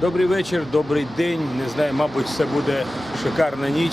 Добрий вечір, добрий день. Не знаю, мабуть, це буде шикарна ніч,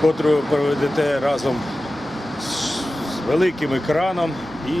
котру проведете разом з великим екраном і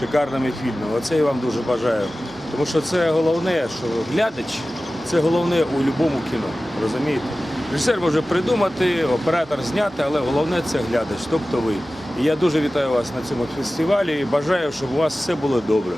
шикарними фільмами. Оце я вам дуже бажаю. Тому що це головне, що глядач це головне у будь-якому кіно. Розумієте? Режисер може придумати, оператор зняти, але головне це глядач, тобто ви. І я дуже вітаю вас на цьому фестивалі і бажаю, щоб у вас все було добре.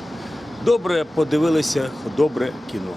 Добре подивилися добре кіно.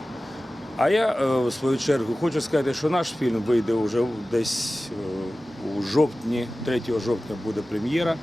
А я е, в свою чергу хочу сказати, що наш фільм вийде вже десь е, у жовтні, 3 жовтня буде прем'єра.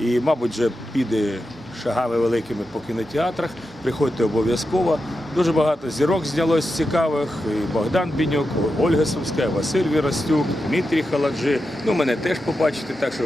І, мабуть, вже піде шагами великими по кінотеатрах. Приходьте обов'язково. Дуже багато зірок знялось цікавих. І Богдан Бінюк, Ольга Сумська, Василь Віростюк, Дмитрій Халаджи. Ну, мене теж побачите, так що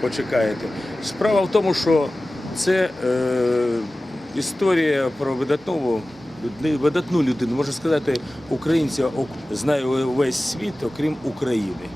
почекаєте. Справа в тому, що це е, історія про видатну, людни- видатну людину, можна сказати, українця знає весь світ, окрім України.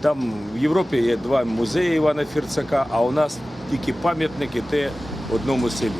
Там в Європі є два музеї Івана Фірцака, а у нас тільки пам'ятники те одному селі.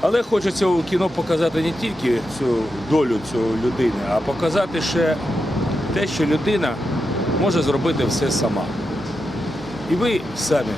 Але хочеться у кіно показати не тільки цю долю цього людини, а показати ще те, що людина може зробити все сама. І ви самі,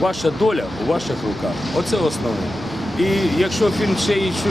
ваша доля у ваших руках. Оце основне. І якщо фільм ще і що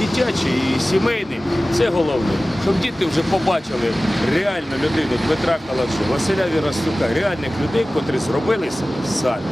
дитячий і сімейний, це головне, щоб діти вже побачили реальну людину Дмитра Калачу, Василя Вірастюка, реальних людей, котрі зробилися самі.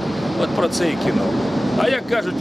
От про це і кіно. А як кажуть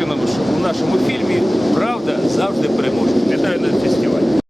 у нашому фільмі правда завжди переможе. Вітаю на фестивалі.